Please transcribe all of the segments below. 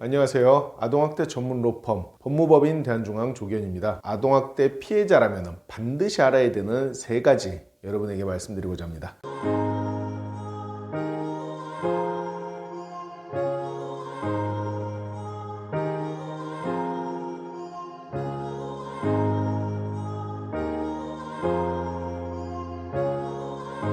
안녕하세요. 아동학대 전문 로펌 법무법인 대한중앙 조견입니다. 아동학대 피해자라면 반드시 알아야 되는 세 가지 여러분에게 말씀드리고자 합니다.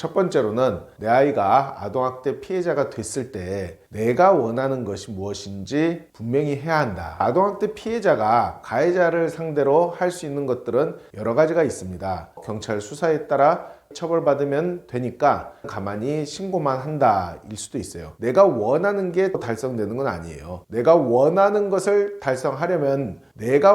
첫 번째로는 내 아이가 아동학대 피해자가 됐을 때 내가 원하는 것이 무엇인지 분명히 해야 한다. 아동학대 피해자가 가해자를 상대로 할 수 있는 것들은 여러 가지가 있습니다. 경찰 수사에 따라 처벌받으면 되니까 가만히 신고만 한다 일 수도 있어요. 내가 원하는 게 달성되는 건 아니에요. 내가 원하는 것을 달성하려면 내가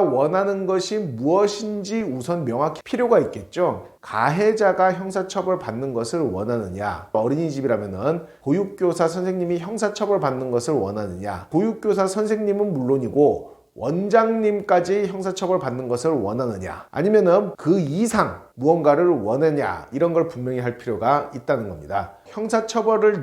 원하는 것이 무엇인지 우선 명확히 필요가 있겠죠. 가해자가 형사처벌 받는 것을 원하느냐 어린이집이라면은 보육교사 선생님이 형사처벌 받는 것을 원하느냐 보육교사 선생님은 물론이고 원장님까지 형사처벌 받는 것을 원하느냐 아니면은 그 이상 무언가를 원하냐 이런 걸 분명히 할 필요가 있다는 겁니다. 형사처벌을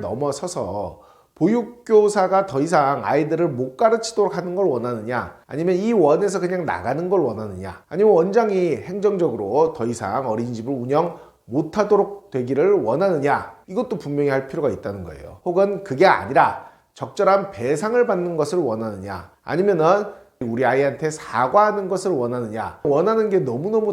넘어서서 보육교사가 더 이상 아이들을 못 가르치도록 하는 걸 원하느냐 아니면 이 원에서 그냥 나가는 걸 원하느냐 아니면 원장이 행정적으로 더 이상 어린이집을 운영 못하도록 되기를 원하느냐 이것도 분명히 할 필요가 있다는 거예요. 혹은 그게 아니라 적절한 배상을 받는 것을 원하느냐 아니면은 우리 아이한테 사과하는 것을 원하느냐. 원하는 게 너무너무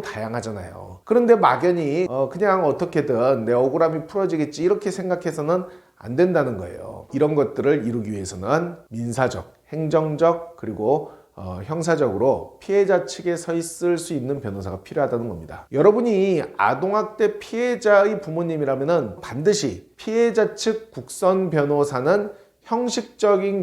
다양하잖아요. 그런데 막연히 어, 그냥 어떻게든 내 억울함이 풀어지겠지 이렇게 생각해서는 안 된다는 거예요. 이런 것들을 이루기 위해서는 민사적 행정적 그리고 어, 형사적으로 피해자 측에 서 있을 수 있는 변호사가 필요하다는 겁니다. 여러분이 아동학대 피해자의 부모님이라면 반드시 피해자 측 국선 변호사는 형식적인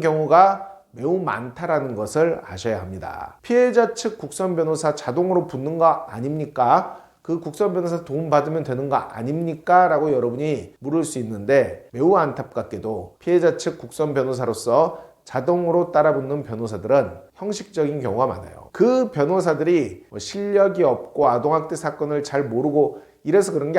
경우가 매우 많다라는 것을 아셔야 합니다. 피해자 측 국선 변호사 자동으로 붙는 거 아닙니까? 그 국선 변호사 도움 받으면 되는 거 아닙니까? 라고 여러분이 물을 수 있는데 매우 안타깝게도 피해자 측 국선 변호사로서 자동으로 따라붙는 변호사들은 형식적인 경우가 많아요. 그 변호사들이 뭐 실력이 없고 아동학대 사건을 잘 모르고 이래서 그런 게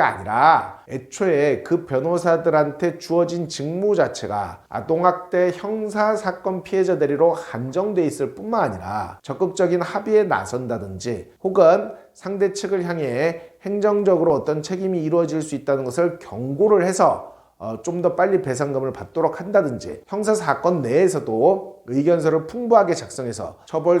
아니라 애초에 그 변호사들한테 주어진 직무 자체가 아동학대 형사 사건 피해자 대리로 한정돼 있을 뿐만 아니라 적극적인 합의에 나선다든지 혹은 상대 측을 향해 행정적으로 어떤 책임이 이루어질 수 있다는 것을 경고를 해서 어, 좀 더 빨리 배상금을 받도록 한다든지 형사 사건 내에서도 의견서를 풍부하게 작성해서 처벌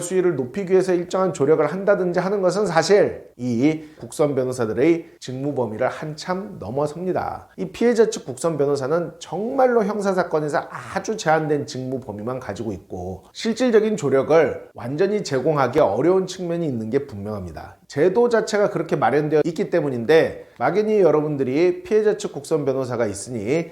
수위를 높이기 위해서 일정한 조력을 한다든지 하는 것은 사실 이 국선 변호사들의 직무 범위를 한참 넘어섭니다. 이 피해자 측 국선 변호사는 정말로 형사 사건에서 아주 제한된 직무 범위만 가지고 있고 실질적인 조력을 완전히 제공하기 어려운 측면이 있는 게 분명합니다. 제도 자체가 그렇게 마련되어 있기 때문인데 막연히 여러분들이 피해자 측 국선 변호사가 있으니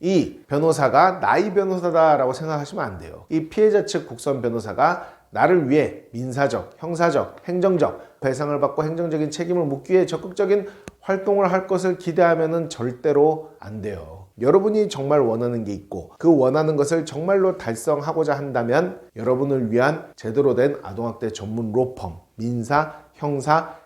이 변호사가 나의 변호사다라고 생각하시면 안 돼요. 이 피해자 측 국선 변호사가 나를 위해 민사적, 형사적, 행정적 배상을 받고 행정적인 책임을 묻기 위해 적극적인 활동을 할 것을 기대하면 절대로 안 돼요. 여러분이 정말 원하는 게 있고 그 원하는 것을 정말로 달성하고자 한다면 여러분을 위한 제대로 된 아동학대 전문 로펌, 민사, 형사,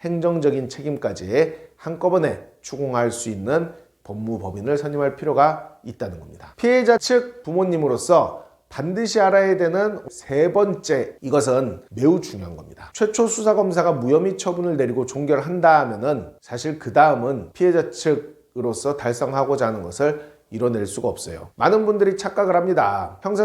행정적인 책임까지 한꺼번에 추궁할 수 있는 법무법인을 선임할 필요가 있다는 겁니다. 피해자 측 부모님으로서 반드시 알아야 되는 세 번째 이것은 매우 중요한 겁니다. 최초 수사 검사가 무혐의 처분을 내리고 종결한다면은 사실 그 다음은 피해자 측으로서 달성하고자 하는 것을 이뤄낼 수가 없어요. 많은 분들이 착각을 합니다. 형사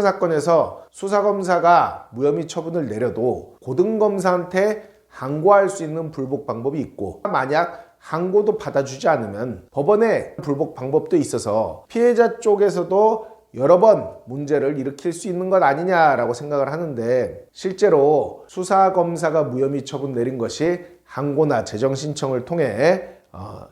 사건에서 수사 검사가 무혐의 처분을 내려도 고등 검사한테 항고할 수 있는 불복 방법이 있고 만약 항고도 받아주지 않으면 법원에 불복 방법도 있어서 피해자 쪽에서도 여러 번 문제를 일으킬 수 있는 것 아니냐라고 생각을 하는데 실제로 수사 검사가 무혐의 처분 내린 것이 항고나 재정 신청을 통해 어,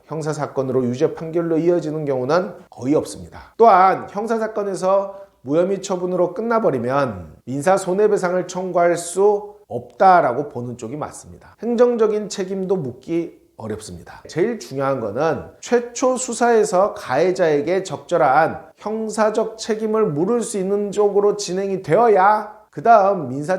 형사 사건으로 유죄 판결로 이어지는 경우는 거의 없습니다. 또한 형사 사건에서 무혐의 처분으로 끝나버리면 민사 손해배상을 청구할 수 없다라고 보는 쪽이 맞습니다. 행정적인 책임도 묻기 어렵습니다. 제일 중요한 거는 최초 수사에서 가해자에게 적절한 형사적 책임을 물을 수 있는 쪽으로 진행이 되어야 그 다음 민사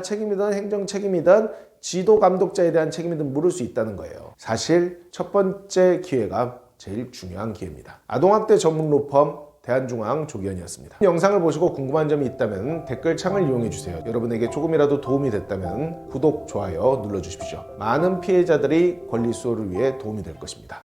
책임이든 행정 책임이든 지도 감독자에 대한 책임이든 물을 수 있다는 거예요. 사실 첫 번째 기회가 제일 중요한 기회입니다. 아동학대 전문 로펌 대한중앙 조기현이었습니다. 영상을 보시고 궁금한 점이 있다면 댓글창을 이용해 주세요. 여러분에게 조금이라도 도움이 됐다면 구독, 좋아요 눌러 주십시오. 많은 피해자들이 권리 수호를 위해 도움이 될 것입니다.